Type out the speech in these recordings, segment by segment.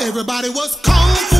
Everybody was.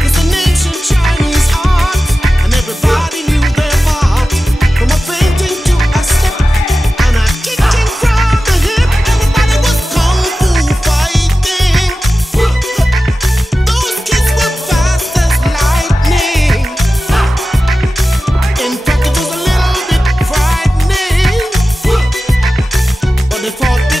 the fault.